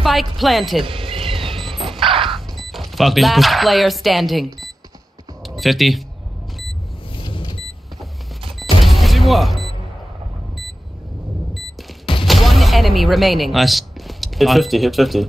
Spike planted. Fuck, Last player standing. 50. Excusez-moi. One enemy remaining. Nice. Hit 50, hit 50.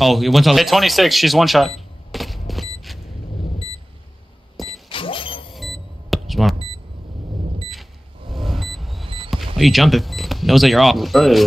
Oh, he went on. Hit 26, she's one shot. Smart. Why are you jumping? Knows that you're off. Hey,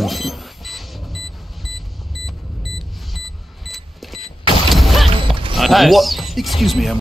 Nice. What? Excuse me, I'm